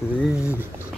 Hum.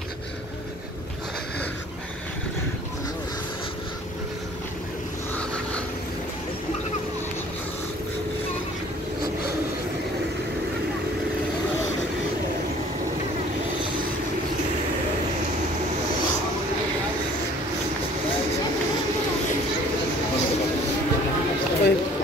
Okay.